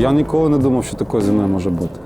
Я ніколи не думав, що такое зі мною може бути.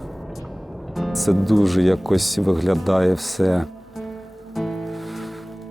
Це дуже якось виглядає все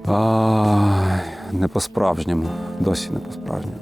Ай, не по-справжньому. Досі не по-справжньому.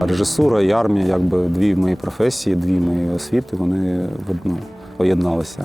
Режисура і армія, якби дві мої професії, дві мої освіти, вони в одну поєдналися.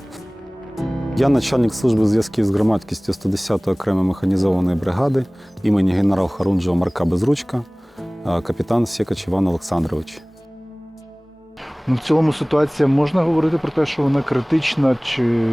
Я начальник служби зв'язків з громадськістю 110-ї окремої механізованої бригади імені генерал Харунжого Марка Безручка, капітан Сєкач Іван Олександрович. Ну, в цілому ситуація можна говорити про те, що вона критична, чи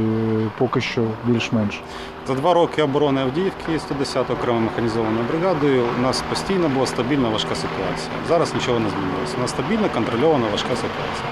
поки що більш-менш. За два роки оборони Авдіївки 110-ї окремою механізованою бригадою у нас постійно була стабільна важка ситуація. Зараз нічого не змінилося. У нас стабільна, контрольована важка ситуація.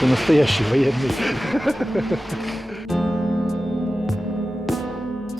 Це настоящий воєнний.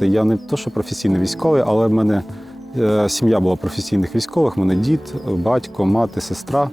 Я не то, що професійний військовий, але в мене е, сім'я була професійних військових. У мене дід, батько, мати, сестра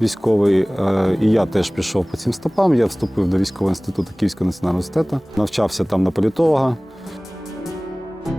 військовий. Е, і я теж пішов по цим стопам. Я вступив до військового інституту Київського національного університету, навчався там на політолога.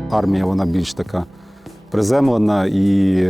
Армія вона більш така приземлена і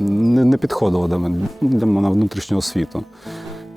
не підходила до мене для мене внутрішнього світу.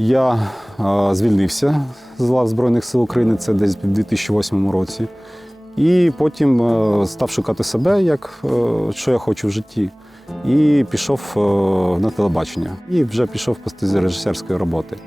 Я е, звільнився з лав Збройних сил України, це десь в 2008 році. І потім е, став шукати себе, як, е, що я хочу в житті. І пішов на телебачення. І вже пішов по стезі режисерської роботи.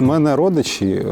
У мене родичі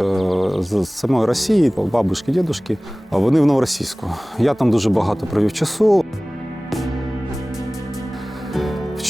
з самої Росії, бабушки, дідушки, вони в Новоросійську. Я там дуже багато провів часу.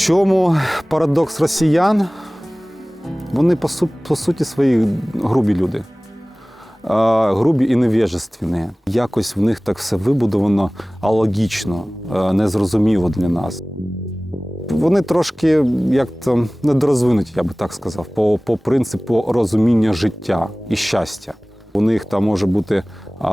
Чому парадокс росіян? Вони по, су- по суті свої грубі люди. А, грубі і невежественні. Якось в них так все вибудовано алогічно, е, незрозуміло для нас. Вони трошки як то недорозвинуті, я би так сказав, по, по принципу розуміння життя і щастя. У них там може бути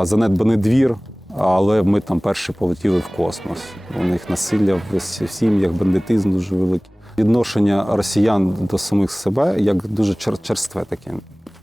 занедбаний двір, але ми там перші полетіли в космос. У них насилля в сім'ях, бандитизм дуже великий. Відношення росіян до самих себе як дуже черстве таке,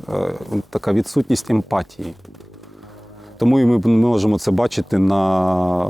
Е, така відсутність емпатії. Тому і ми можемо це бачити на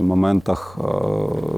моментах е,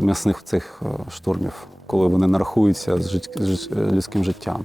м'ясних цих е, штурмів, коли вони нарахуються з людським життям.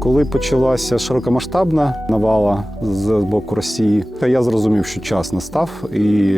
Коли почалася широкомасштабна навала з боку Росії, то я зрозумів, що час настав, і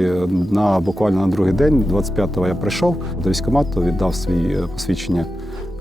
на буквально на другий день, 25-го, я прийшов до військкомату, віддав свої посвідчення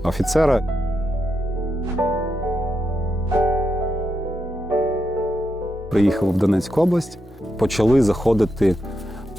офіцера. Приїхав в Донецьку область, почали заходити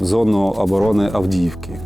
в зону оборони Авдіївки.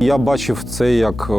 Я бачив це як е,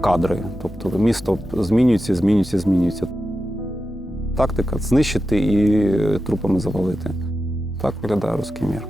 кадри. Тобто місто змінюється, змінюється, змінюється. Тактика знищити і трупами завалити. Так виглядає руський мір.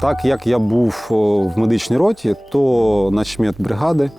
Так як я був в медичній роті, то начмет бригади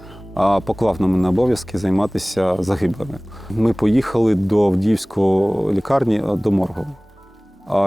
поклав на мене обов'язки займатися загиблими. Ми поїхали до Авдіївської лікарні до моргу.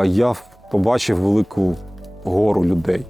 Я побачив велику гору людей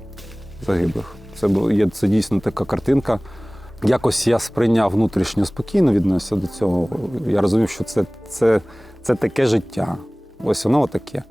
загиблих. Це є це дійсно така картинка. Якось я сприйняв внутрішньо спокійно відносився до цього. Я розумів, що це, це, це таке життя. Ось воно таке.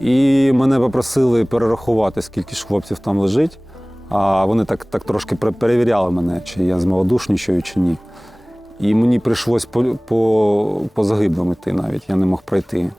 І мене попросили перерахувати, скільки ж хлопців там лежить. А вони так, так трошки перевіряли мене, чи я змалодушнічаю, чи ні. І мені прийшлось по, по, по загиблим йти навіть, я не мог пройти.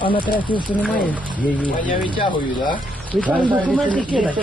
А на третій ще немає? Є, є. Я витягую, так? Витягуй документи кидай.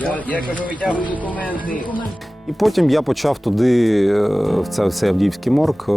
Я, я кажу, витягую документи. І потім я почав туди, е, в це- в цей Авдіївський морг, е,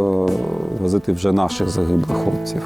возити вже наших загиблих хлопців.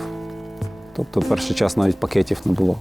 Тобто перший час навіть пакетів не було.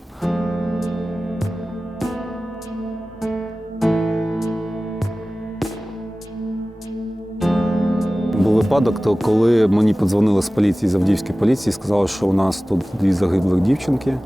Випадок, то коли мені подзвонили з поліції, з Авдіївської поліції, сказали, що у нас тут дві загиблих дівчинки.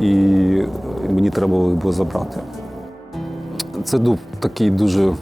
і мені треба було забрати. Це був такий дуже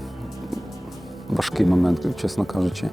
важкий момент, чесно кажучи.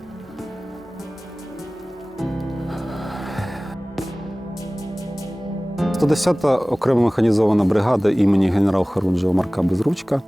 «110-та окрема механізована бригада імені генерал Харуджа Марка Безручка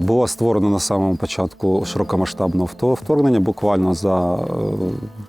була створена на самому початку широкомасштабного вторгнення, буквально за е,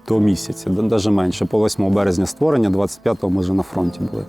до місяця, навіть менше. По 8 березня створення, 25-го ми вже на фронті були.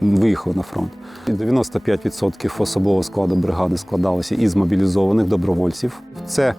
Виїхали на фронт. 95% особового складу бригади складалося із мобілізованих добровольців. Це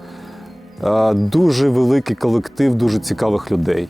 е, дуже великий колектив дуже цікавих людей.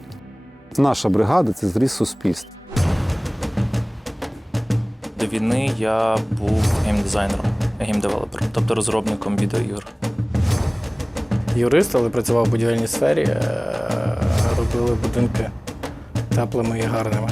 Наша бригада це зріс суспільств. До війни я був геймдизайнером, геймдевелопером, тобто розробником відеоігр. юрист, але працював в будівельній сфері, е, робили будинки теплими і гарними.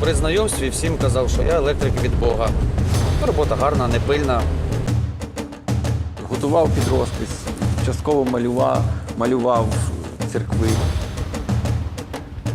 При знайомстві всім казав, що я електрик від Бога. Робота гарна, не пильна. готував під розпис, частково малював, малював церкви.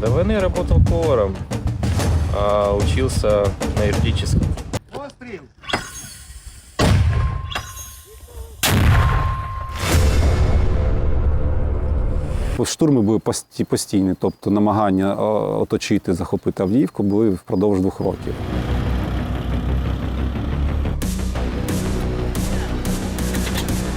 До войны работал поваром, а учился на юридическом. Штурми були пості- постійні, тобто намагання е, оточити, захопити Авдіївку були впродовж двох років.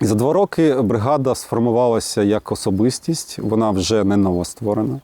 І за два роки бригада сформувалася як особистість, вона вже не новостворена,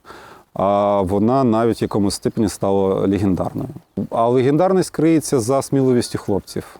а вона навіть в якомусь степені стала легендарною. А легендарність криється за сміливістю хлопців,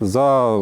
за,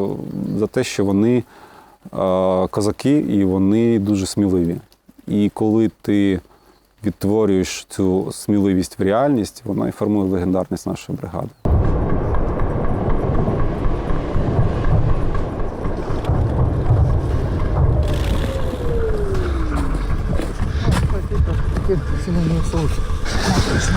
за те, що вони е, козаки і вони дуже сміливі. І коли ти відтворюєш цю сміливість в реальність, вона і формує легендарність нашої бригади.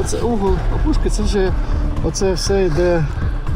Оце угол опушки, це вже оце все йде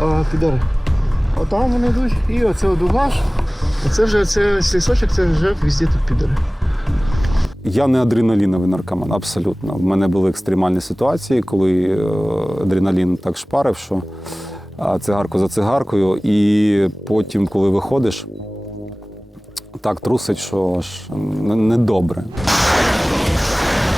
а. Отам вони йдуть, і оце одугаш. Оце вже це лісочок, це вже везде тут підори. Я не адреналіновий наркоман, абсолютно. В мене були екстремальні ситуації, коли е, адреналін так шпарив, що цигарку за цигаркою, і потім, коли виходиш, так трусить, що ж не- недобре.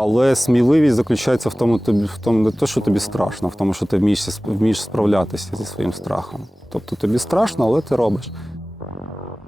Але сміливість заключається в тому, тобі в тому не те, що тобі страшно, а в тому, що ти вмієш, вмієш справлятися зі своїм страхом. Тобто тобі страшно, але ти робиш.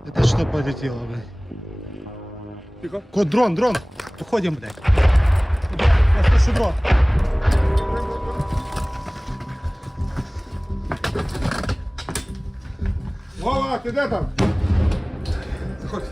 Это что полетело, блядь? Кот, дрон, дрон! Уходим, блядь. Я слышу дрон. Вова, ты где там? Заходь.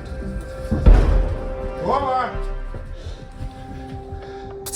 Вова!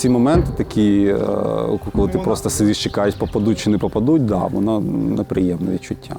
Ці моменти такі, е, коли ти просто сидиш, чекаєш, попадуть чи не попадуть, да, воно неприємне відчуття.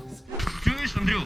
Чуєш, Андрю?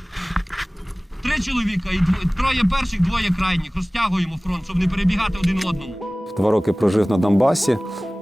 Три чоловіка і троє перших, двоє крайніх. Розтягуємо фронт, щоб не перебігати один одному. Два роки прожив на Донбасі.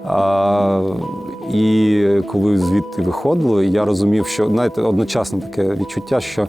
А, і коли звідти виходили, я розумів, що знаєте, одночасно таке відчуття, що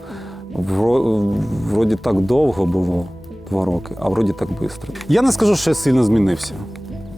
вроді так довго було два роки, а вроді так швидко. Я не скажу, що я сильно змінився.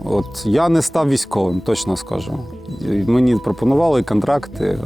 От я не став військовим, точно скажу. Мені пропонували контракти.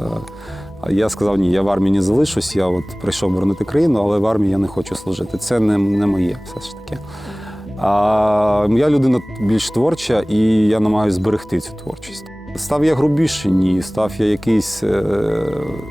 А я сказав, ні, я в армії не залишусь, я от прийшов боронити країну, але в армії я не хочу служити. Це не, не моє все ж таки. А я людина більш творча, і я намагаюся зберегти цю творчість. Став я грубіший? Ні. Став я якийсь е,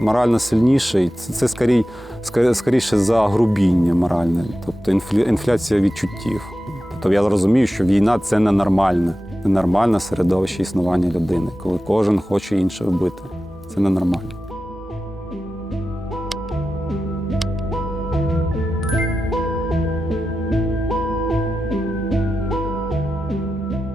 морально сильніший. Це, це скорій, скорі- скоріше за грубіння моральне, тобто інфля, інфляція відчуттів. Тобто я розумію, що війна це ненормальне, ненормальне середовище існування людини, коли кожен хоче інше вбити. Це ненормально.